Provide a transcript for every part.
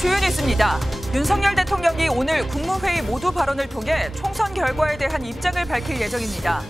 주요 뉴스입니다. 윤석열 대통령이 오늘 국무회의 모두 발언을 통해 총선 결과에 대한 입장을 밝힐 예정입니다.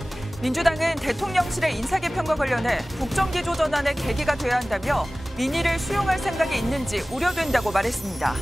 민주당은 대통령실의 인사개편과 관련해 국정기조 전환의 계기가 돼야 한다며 민의를 수용할 생각이 있는지 우려된다고 말했습니다.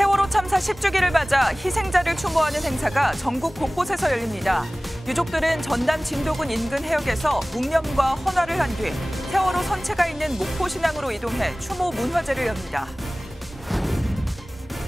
세월호 참사 10주기를 맞아 희생자를 추모하는 행사가 전국 곳곳에서 열립니다. 유족들은 전남 진도군 인근 해역에서 묵념과 헌화를 한 뒤 세월호 선체가 있는 목포 신항으로 이동해 추모 문화제를 엽니다.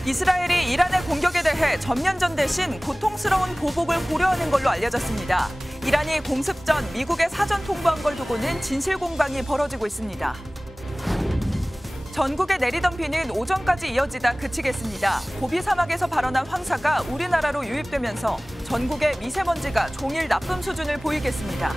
이스라엘이 이란의 공격에 대해 전면전 대신 고통스러운 보복을 고려하는 걸로 알려졌습니다. 이란이 공습 전 미국에 사전 통보한 걸 두고는 진실 공방이 벌어지고 있습니다. 전국에 내리던 비는 오전까지 이어지다 그치겠습니다. 고비 사막에서 발원한 황사가 우리나라로 유입되면서 전국의 미세먼지가 종일 나쁨 수준을 보이겠습니다.